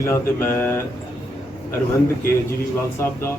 ਪਹਿਲਾਂ ਤੇ ਮੈਂ ਅਰਵਿੰਦ ਕੇਜਰੀਵਾਲ ਸਾਹਿਬ ਦਾ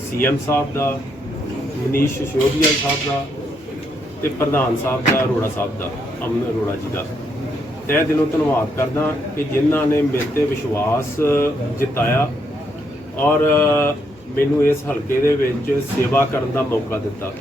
ਸੀਐਮ ਸਾਹਿਬ ਦਾ, ਮਨੀਸ਼ ਸਿਸੋਦੀਆ ਸਾਹਿਬ ਦਾ ਤੇ ਪ੍ਰਧਾਨ ਸਾਹਿਬ ਦਾ, ਅਰੋੜਾ ਸਾਹਿਬ ਦਾ, ਅਮਨ ਅਰੋੜਾ ਜੀ ਦਾ। ਤਹਿ ਦਿਲੋਂ ਧੰਨਵਾਦ ਕਰਦਾ ਕਿ ਜਿਨ੍ਹਾਂ ਨੇ ਮੇਰੇ ਤੇ ਵਿਸ਼ਵਾਸ ਜਿਤਾਇਆ ਔਰ ਮੈਨੂੰ ਇਸ ਹਲਕੇ ਦੇ ਵਿੱਚ ਸੇਵਾ ਕਰਨ ਦਾ ਮੌਕਾ ਦਿੱਤਾ।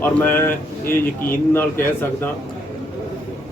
ਔਰ ਮੈਂ ਇਹ ਯਕੀਨ ਨਾਲ ਕਹਿ ਸਕਦਾ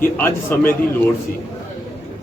ਕਿ ਅੱਜ ਸਮੇਂ ਦੀ ਲੋੜ ਸੀ।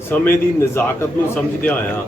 ਸਮੇਂ ਦੀ ਨਜ਼ਾਕਤ ਨੂੰ ਸਮਝਦਿਆਂ ਹੋਇਆਂ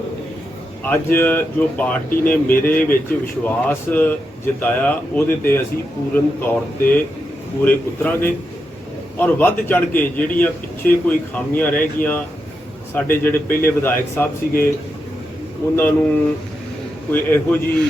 ਅੱਜ ਜੋ ਪਾਰਟੀ ਨੇ ਮੇਰੇ ਵਿੱਚ ਵਿਸ਼ਵਾਸ ਜਿਤਾਇਆ, ਉਹਦੇ ਤੇ ਅਸੀਂ ਪੂਰਨ ਤੌਰ ਤੇ ਪੂਰੇ ਉਤਰਾਂਗੇ ਔਰ ਵੱਧ ਚੜ ਕੇ ਜਿਹੜੀਆਂ ਪਿੱਛੇ ਕੋਈ ਖਾਮੀਆਂ ਰਹਿ ਗਈਆਂ, ਸਾਡੇ ਜਿਹੜੇ ਪਹਿਲੇ ਵਿਧਾਇਕ ਸਾਹਿਬ ਸੀਗੇ, ਉਹਨਾਂ ਨੂੰ ਕੋਈ ਇਹੋ ਜੀ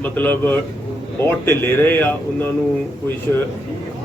ਮਤਲਬ ਬਹੁਤ ਢਿੱਲੇ ਰਹੇ ਆ, ਉਹਨਾਂ ਨੂੰ ਕੁਝ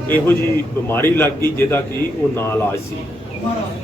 ਇਹੋ ਜੀ ਬਿਮਾਰੀ ਲੱਗ ਗਈ ਜਿਹਦਾ ਕਿ ਉਹ ਨਾ ਇਲਾਜ ਸੀ।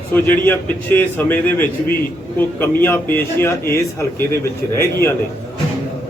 ਸੋ ਜਿਹੜੀਆਂ ਪਿੱਛੇ ਸਮੇਂ ਦੇ ਵਿੱਚ ਵੀ ਕੋਈ ਕਮੀਆਂ ਪੇਸ਼ੀਆਂ ਇਸ ਹਲਕੇ ਦੇ ਵਿੱਚ ਰਹਿ ਗਈਆਂ ਨੇ,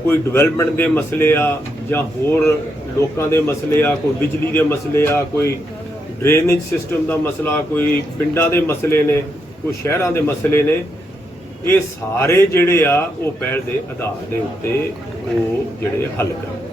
ਕੋਈ ਡਿਵੈਲਪਮੈਂਟ ਦੇ ਮਸਲੇ ਆ ਜਾਂ ਹੋਰ ਲੋਕਾਂ ਦੇ ਮਸਲੇ ਆ, ਕੋਈ ਬਿਜਲੀ ਦੇ ਮਸਲੇ ਆ, ਕੋਈ ਡਰੇਨੇਜ ਸਿਸਟਮ ਦਾ ਮਸਲਾ, ਕੋਈ ਪਿੰਡਾਂ ਦੇ ਮਸਲੇ ਨੇ, ਕੋਈ ਸ਼ਹਿਰਾਂ ਦੇ ਮਸਲੇ ਨੇ, ਇਹ ਸਾਰੇ ਜਿਹੜੇ ਆ ਉਹ ਪਹਿਲ ਦੇ ਆਧਾਰ ਦੇ ਉੱਤੇ ਉਹ ਜਿਹੜੇ ਹੱਲ ਕਰਨ